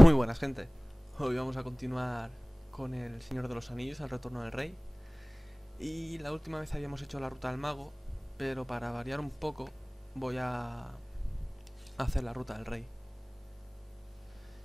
Muy buenas gente, hoy vamos a continuar con el Señor de los Anillos, el retorno del rey. Y la última vez habíamos hecho la ruta del mago, pero para variar un poco voy a hacer la ruta del rey.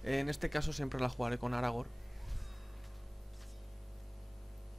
En este caso siempre la jugaré con Aragorn.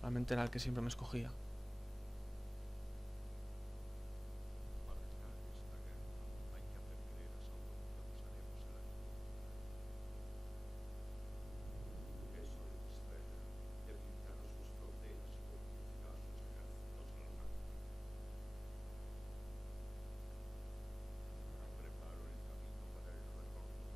Realmente era el que siempre me escogía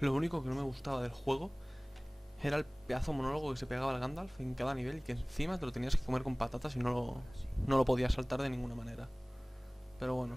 Lo único que no me gustaba del juego era el pedazo monólogo que se pegaba al Gandalf en cada nivel y que encima te lo tenías que comer con patatas y no lo, no lo podías saltar de ninguna manera. Pero bueno.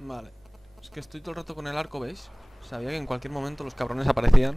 Vale. Es que estoy todo el rato con el arco, ¿veis? Sabía que en cualquier momento los cabrones aparecían.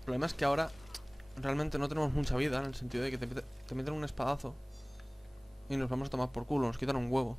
El problema es que ahora realmente no tenemos mucha vida, en el sentido de que te, te meten un espadazo y nos vamos a tomar por culo, nos quitan un huevo.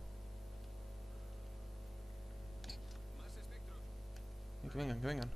que vengan, que vengan.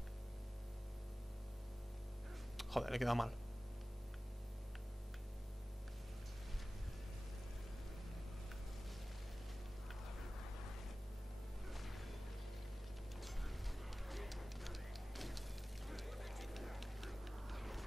Joder, he quedado mal.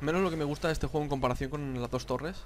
Menos lo que me gusta de este juego en comparación con las dos torres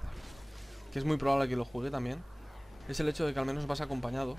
Que es muy probable que lo juegue también Es el hecho de que al menos vas acompañado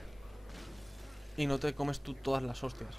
Y no te comes tú todas las hostias.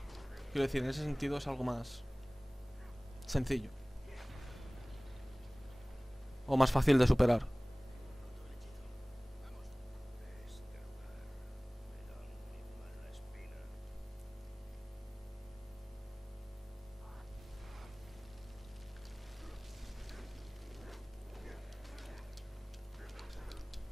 Quiero decir, en ese sentido es algo más Sencillo. O más fácil de superar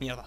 Mierda.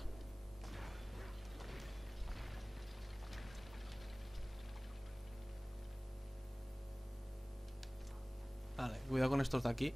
Vale, cuidado con estos de aquí.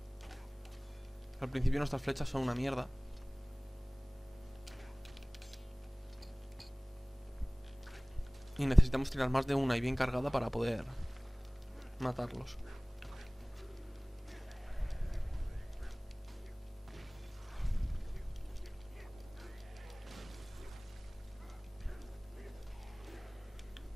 Al principio nuestras flechas son una mierda. Y necesitamos tirar más de una y bien cargada para poder matarlos.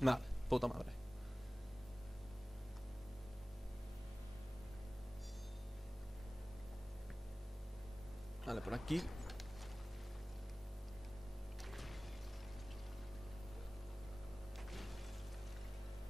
Vale, puta madre. Vale, por aquí.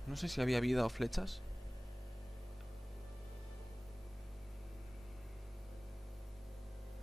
No sé si había vida o flechas.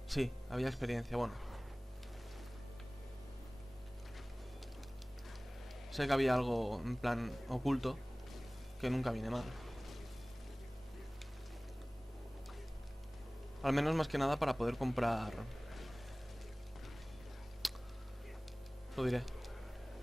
Sí, había experiencia, bueno. Sé que había algo en plan oculto que nunca viene mal. Al menos más que nada para poder comprar... Lo diré.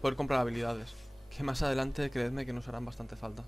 Poder comprar habilidades. Que más adelante, creedme que nos harán bastante falta.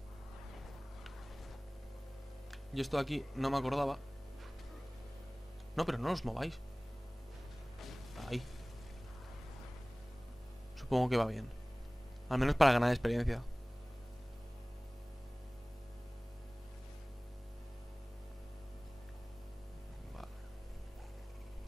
Y esto de aquí no me acordaba. No, pero no os mováis. Ahí. Supongo que va bien. Al menos para ganar experiencia.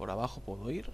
Por abajo puedo ir.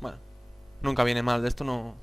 Bueno. Nunca viene mal. De esto no,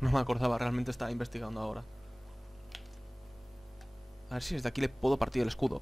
no me acordaba. Realmente estaba investigando ahora. A ver si desde aquí le puedo partir el escudo.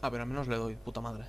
Ah, pero al menos le doy, puta madre.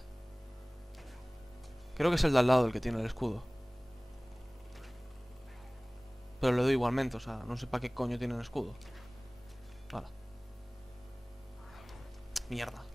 Creo que es el de al lado el que tiene el escudo. Pero le doy igualmente, o sea, no sé para qué coño tiene el escudo. Vale. Mierda.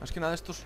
Más que nada estos...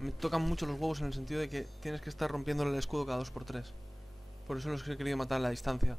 Me tocan mucho los huevos en el sentido de que tienes que estar rompiéndole el escudo cada dos por tres. Por eso los he querido matar a la distancia.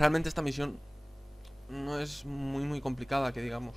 Realmente esta misión no es muy muy complicada, que digamos.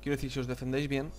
Quiero decir, si os defendéis bien...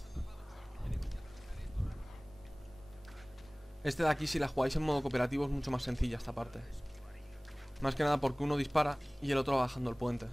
Este de aquí, si la jugáis en modo cooperativo, es mucho más sencilla esta parte. Más que nada porque uno dispara y el otro va bajando el puente.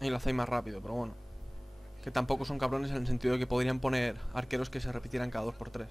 Y lo hacéis más rápido, pero bueno. Que tampoco son cabrones en el sentido de que podrían poner arqueros que se repitieran cada 2x3.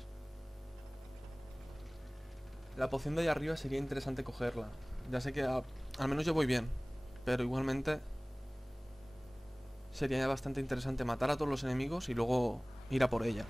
La poción de ahí arriba sería interesante cogerla. Ya sé que al menos yo voy bien. Pero igualmente sería bastante interesante matar a todos los enemigos y luego ir a por ella.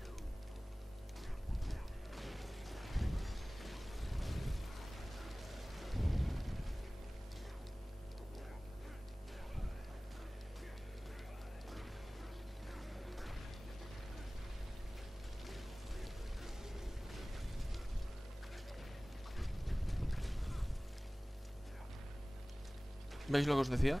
¿Veis lo que os decía?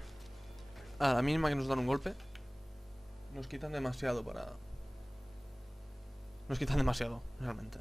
A la mínima que nos dan un golpe Nos quitan demasiado para... Nos quitan demasiado, realmente.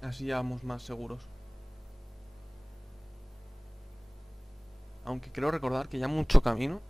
Así ya vamos más seguros. Aunque quiero recordar que ya mucho camino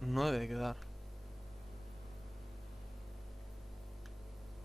No debe quedar.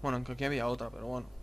Bueno, aunque aquí había otra, pero bueno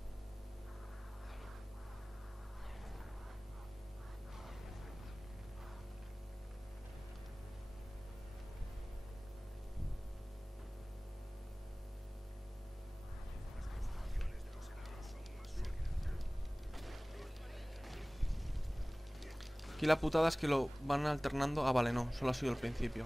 Aquí la putada es que lo van alternando... Ah, vale, no, solo ha sido el principio.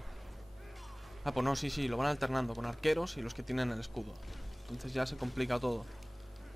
Ah, pues no, sí, sí, lo van alternando con arqueros y los que tienen el escudo. Entonces ya se complica todo.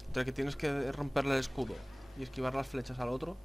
Entre que tienes que romperle el escudo y esquivar las flechas al otro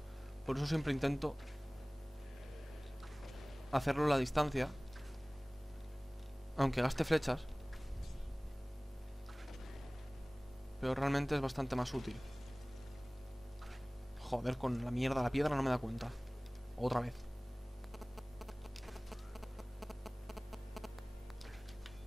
Por eso siempre intento hacerlo a la distancia. Aunque gaste flechas. Pero realmente es bastante más útil. Joder, con la mierda la piedra no me da cuenta otra vez.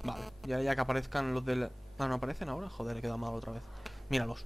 Vale, ya, ya que aparezcan los del... Ah, no aparecen ahora. Joder, he quedado mal otra vez. Míralos.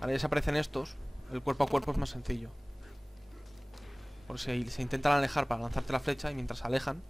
Ahora ya se aparecen estos. El cuerpo a cuerpo es más sencillo. Por si se intentan alejar para lanzarte la flecha y mientras se alejan,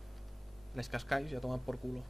les cascáis y a tomar por culo.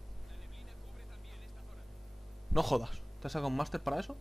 No jodas. ¿Te has sacado un máster para eso?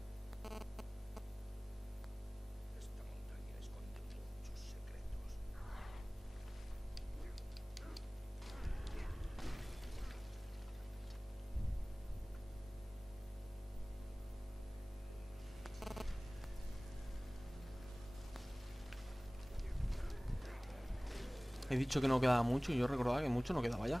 He dicho que no quedaba mucho y yo recordaba que mucho no quedaba ya.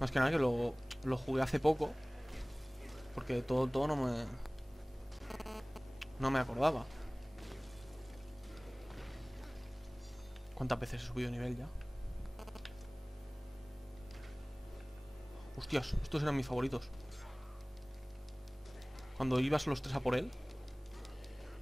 Más que nada que lo, lo jugué hace poco. Porque todo, todo no me... No me acordaba. ¿Cuántas veces he subido nivel ya? Hostias, estos eran mis favoritos. Cuando ibas los tres a por él.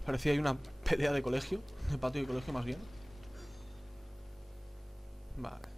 Parecía ahí una pelea de colegio. De patio de colegio más bien. Vale.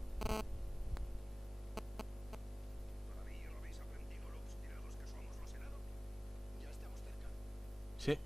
Sí.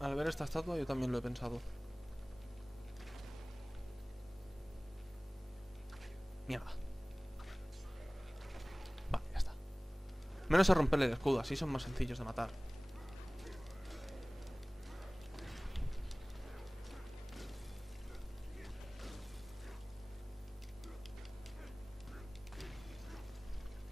Al ver esta estatua yo también lo he pensado. Mierda. Vale, ya está. Menos a romperle el escudo, así son más sencillos de matar.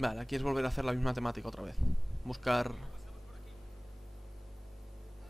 Vale, aquí es volver a hacer la misma temática otra vez. Buscar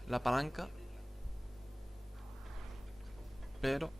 la palanca. Pero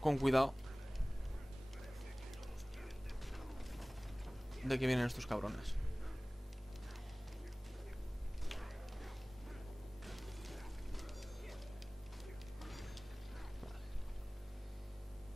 con cuidado de que vienen estos cabrones.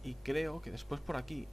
Y creo que después por aquí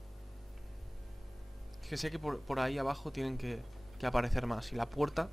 que sé que por, ahí abajo tienen que, que aparecer más. Y la puerta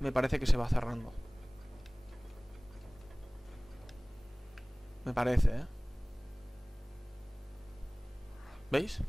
me parece que se va cerrando. Me parece, ¿eh? ¿Veis?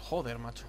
Joder, macho.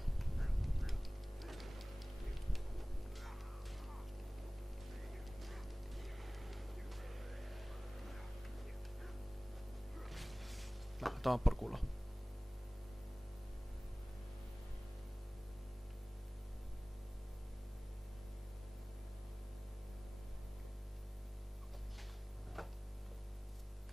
Toma por culo.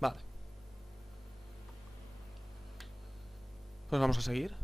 Vale. Pues vamos a seguir.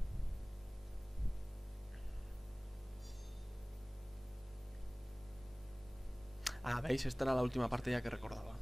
Veis, esta era la última parte ya que recordaba.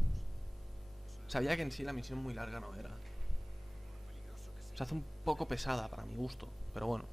Sabía que en sí la misión muy larga no era. Se hace un poco pesada para mi gusto, pero bueno.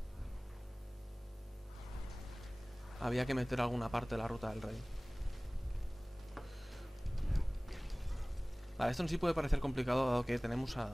Había que meter alguna parte de la ruta del rey. Vale, esto en sí puede parecer complicado dado que tenemos a...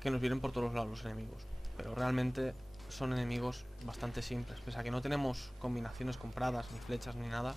Que nos vienen por todos lados los enemigos. Pero realmente son enemigos bastante simples. Pese a que no tenemos combinaciones compradas, ni flechas, ni nada,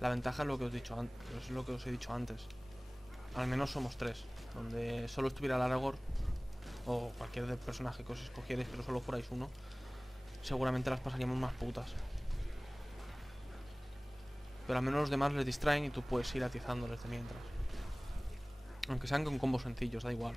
la ventaja es lo que os he dicho, antes. Al menos somos tres. Donde solo estuviera el o cualquier personaje que os escogierais, pero solo fuerais uno, seguramente las pasaríamos más putas. Pero al menos los demás les distraen y tú puedes ir atizándoles de mientras. Aunque sean con combos sencillos, da igual.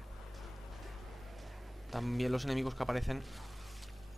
También los enemigos que aparecen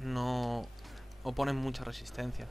no oponen mucha resistencia.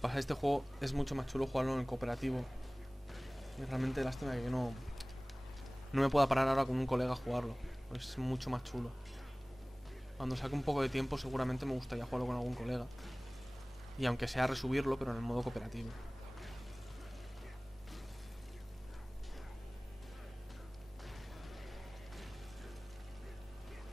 Pasa este juego es mucho más chulo jugarlo en el cooperativo. Y realmente lástima que no no me pueda parar ahora con un colega a jugarlo. Es mucho más chulo. Cuando saque un poco de tiempo seguramente me gustaría jugarlo con algún colega. Y aunque sea resubirlo, pero en el modo cooperativo.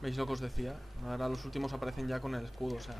¿Veis lo que os decía? Ahora los últimos aparecen ya con el escudo, o sea...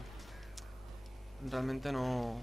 Realmente no...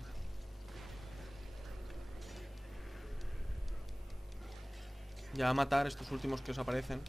Ya a matar estos últimos que os aparecen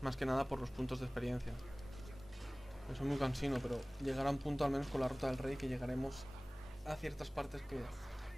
Más que nada por los puntos de experiencia Eso es muy cansino, pero llegará un punto al menos con la ruta del rey Que llegaremos a ciertas partes que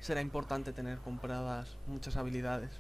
será importante tener compradas muchas habilidades.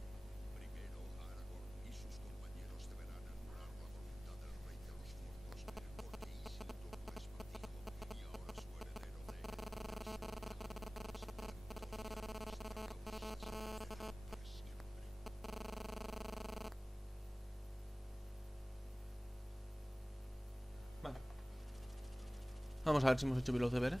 Vamos a ver si hemos hecho bien los deberes.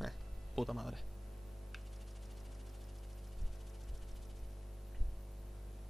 Eh, puta madre.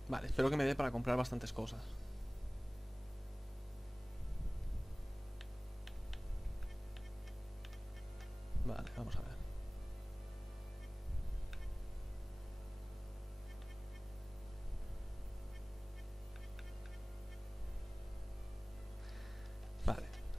Vale, espero que me dé para comprar bastantes cosas. Vale, vamos a ver.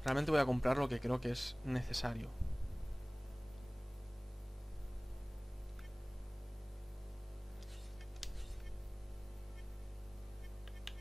Realmente voy a comprar lo que creo que es necesario.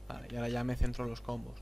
Vale, y ahora ya me centro en los combos.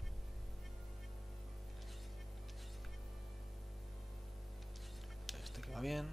Este que va bien.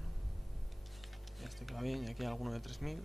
Este que va bien. Y aquí alguno de 3000.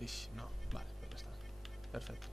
Ish, no, vale, pues. Perfecto.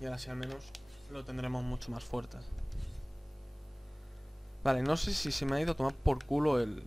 Y ahora sí al menos lo tendremos mucho más fuerte. Vale, no sé si se me ha ido a tomar por culo el,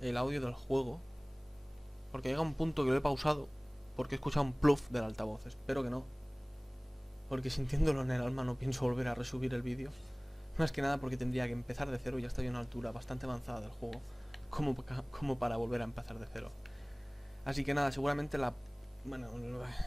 el audio del juego. Porque llega un punto que lo he pausado porque he escuchado un pluff del altavoz. Espero que no. Porque sintiéndolo en el alma no pienso volver a resubir el vídeo. Más que nada porque tendría que empezar de cero. Ya estoy a una altura bastante avanzada del juego. Como, como para volver a empezar de cero. Así que nada, seguramente la... Bueno,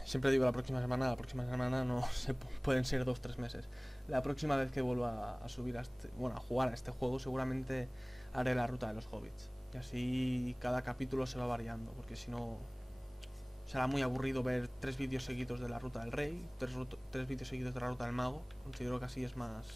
siempre digo la próxima semana. La próxima semana no se pueden ser dos, tres meses. La próxima vez que vuelva a subir a este... Bueno, a jugar a este juego seguramente haré la ruta de los hobbits. Y así cada capítulo se va variando. Porque si no será muy aburrido ver tres vídeos seguidos de la ruta del rey, tres, tres vídeos seguidos de la ruta del mago. Considero que así es más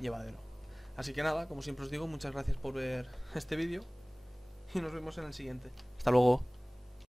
llevadero. Así que nada, como siempre os digo, muchas gracias por ver este vídeo y nos vemos en el siguiente. Hasta luego.